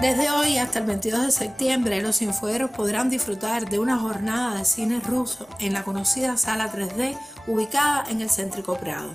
Desde hoy hasta el 22 de septiembre, los infoeros podrán disfrutar de una jornada de cine ruso en la conocida Sala 3D ubicada en el Céntrico Prado.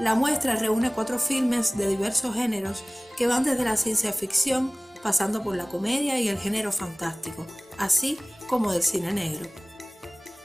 La muestra reúne cuatro filmes de diversos géneros que van desde la ciencia ficción, pasando por la comedia y el género fantástico, así como del cine negro.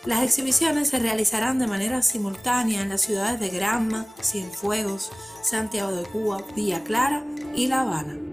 Las exhibiciones se realizarán de manera simultánea en las ciudades de Granma, Cienfuegos, Santiago de Cuba, Villa Clara y La Habana.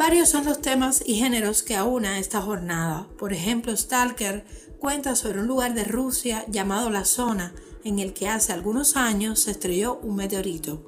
Varios son los temas y géneros que aúna esta jornada. Por ejemplo, Stalker cuenta sobre un lugar de Rusia llamado La Zona, en el que hace algunos años se estrelló un meteorito.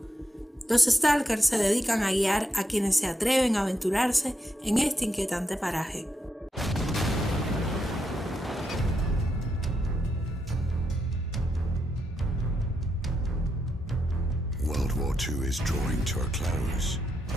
Los Stalkers se dedican a guiar a quienes se atreven a aventurarse en este inquietante paraje.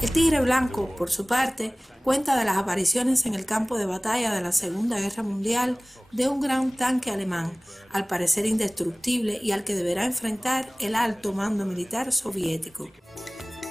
El Tigre Blanco, por su parte, cuenta de las apariciones en el campo de batalla de la Segunda Guerra Mundial de un gran tanque alemán, al parecer indestructible y al que deberá enfrentar el alto mando militar soviético.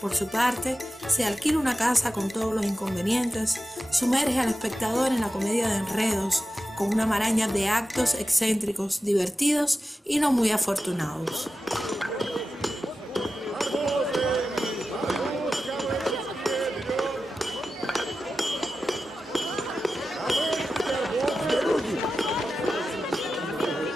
Por su parte, se alquila una casa con todos los inconvenientes, sumerge al espectador en la comedia de enredos, con una maraña de actos excéntricos, divertidos y no muy afortunados.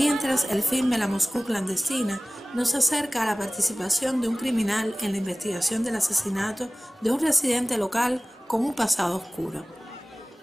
Mientras el filme La Moscú clandestina nos acerca a la participación de un criminal en la investigación del asesinato de un residente local con un pasado oscuro.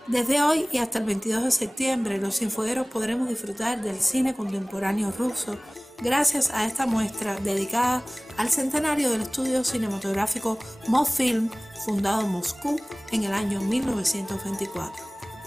Desde hoy y hasta el 22 de septiembre, los infogueros podremos disfrutar del cine contemporáneo ruso gracias a esta muestra dedicada al centenario del estudio cinematográfico Mosfilm, fundado en Moscú en el año 1924.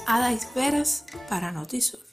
Ada Pérez para Notisur.